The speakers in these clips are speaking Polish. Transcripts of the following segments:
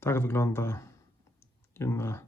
Tak wygląda jedna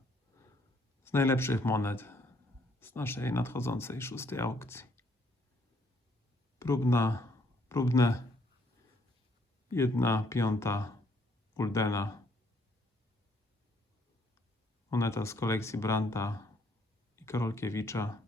z najlepszych monet z naszej nadchodzącej szóstej aukcji. Próbna, próbne jedna piąta Guldena. Moneta z kolekcji Branta i Karolkiewicza.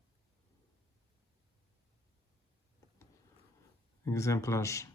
Egzemplarz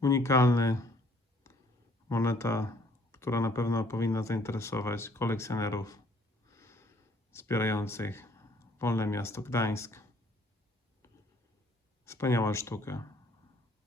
unikalny. Moneta, która na pewno powinna zainteresować kolekcjonerów wspierających Wolne Miasto Gdańsk. Wspaniała sztuka.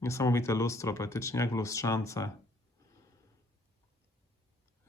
Niesamowite lustro, praktycznie jak w lustrzance.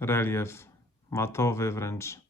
Relief matowy wręcz.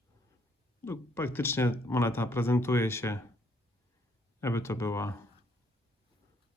No, praktycznie moneta prezentuje się, jakby to była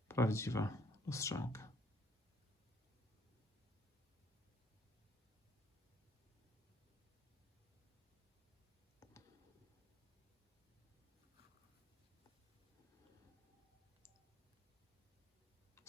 prawdziwa lustrzanka.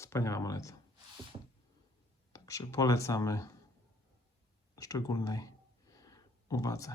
Wspaniała moneta. Także polecamy szczególnej uwadze.